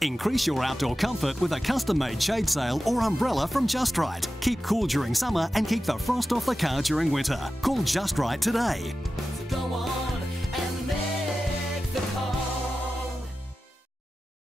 Increase your outdoor comfort with a custom-made shade sail or umbrella from Justrite. Keep cool during summer and keep the frost off the car during winter. Call Justrite today.